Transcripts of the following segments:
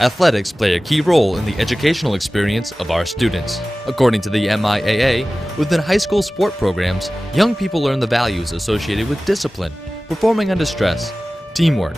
Athletics play a key role in the educational experience of our students. According to the MIAA, within high school sport programs, young people learn the values associated with discipline, performing under stress, teamwork,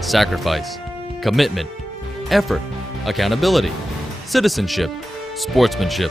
sacrifice, commitment, effort, accountability, citizenship, sportsmanship,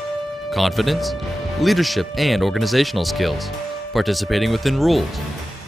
confidence, leadership and organizational skills, participating within rules,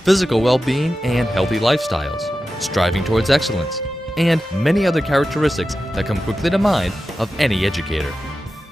physical well being and healthy lifestyles, striving towards excellence, and many other characteristics that come quickly to mind of any educator.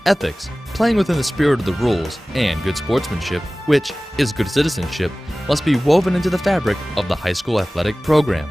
Ethics, playing within the spirit of the rules, and good sportsmanship, which is good citizenship, must be woven into the fabric of the high school athletic program.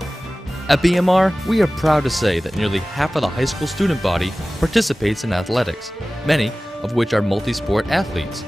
At BMR, we are proud to say that nearly half of the high school student body participates in athletics, many of which are multi sport athletes.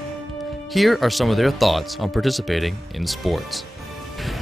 Here are some of their thoughts on participating in sports.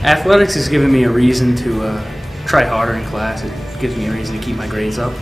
Athletics has given me a reason to uh, try harder in class. It gives me a reason to keep my grades up.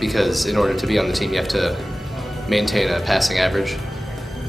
because in order to be on the team, you have to maintain a passing average.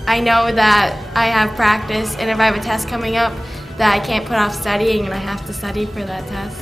I know that I have practice, and if I have a test coming up, that I can't put off studying, and I have to study for that test.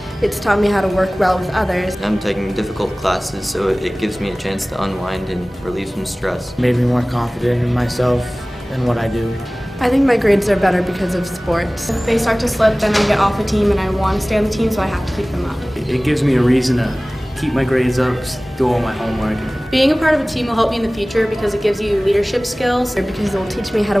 It's taught me how to work well with others. I'm taking difficult classes, so it gives me a chance to unwind and relieve some stress. made me more confident in myself and what I do. I think my grades are better because of sports. If they start to slip, then I get off the team and I want to stay on the team, so I have to keep them up. It it gives me a reason to keep my grades up, do all my homework. Being a part of a team will help me in the future because it gives you leadership skills. Because it will teach me how to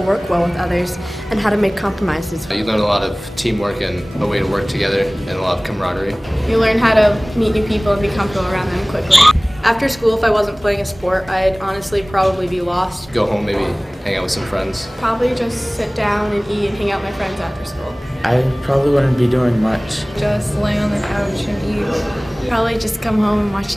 work well with others and how to make compromises. You learn a lot of teamwork and a way to work together and a lot of camaraderie. You learn how to meet new people and be comfortable around them quickly. After school, if I wasn't playing a sport, I'd honestly probably be lost. Go home, maybe hang out with some friends. Probably just sit down and eat and hang out with my friends after school. I probably wouldn't be doing much. Just lay on the couch and eat. Probably just come home and watch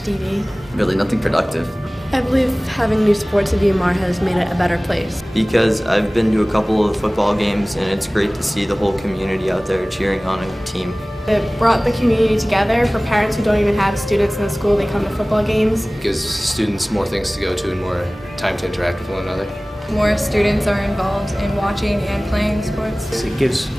TV. Really, nothing productive. I believe having new sports at BMR has made it a better place. Because I've been to a couple of football games, and it's great to see the whole community out there cheering on a team. It brought the community together. For parents who don't even have students in the school, they come to football games. gives students more things to go to and more time to interact with one another. More students are involved in watching and playing sports. It gives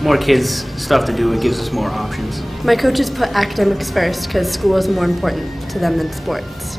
more kids stuff to do, it gives us more options. My coaches put academics first because school is more important to them than sports.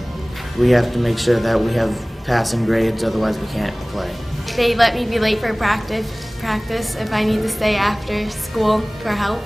We have to make sure that we have passing grades, otherwise we can't play. They let me be late for practice, practice if I need to stay after school for help.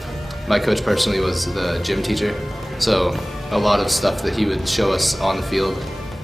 My coach personally was the gym teacher, so a lot of stuff that he would show us on the field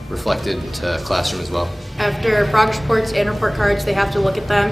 reflected to classroom as well. After progress reports and report cards, they have to look at them,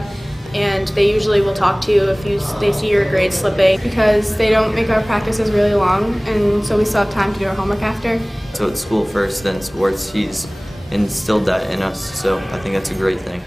and they usually will talk to you if you they see your grades slipping. Because they don't make our practices really long, and so we still have time to do our homework after. So it's school first, then sports. He's instilled that in us, so I think that's a great thing.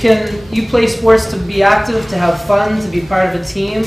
Can you play sports to be active, to have fun, to be part of a team,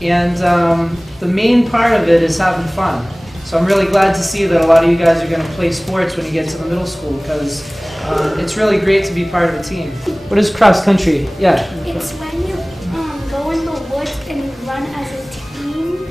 and um, the main part of it is having fun. So I'm really glad to see that a lot of you guys are going to play sports when you get to the middle school because uh, it's really great to be part of a team. What is cross country? Yeah. It's when you um, go in the woods and run as a team.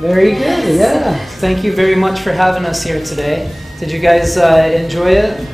Very good. Yeah. Thank you very much for having us here today. Did you guys uh, enjoy it?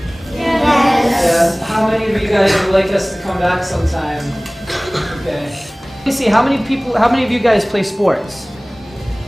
Yeah. How many of you guys would like us to come back sometime? Okay. Let me see. How many people? How many of you guys play sports?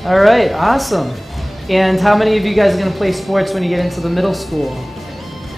All right. Awesome. And how many of you guys are going to play sports when you get into the middle school?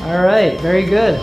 All right. Very good.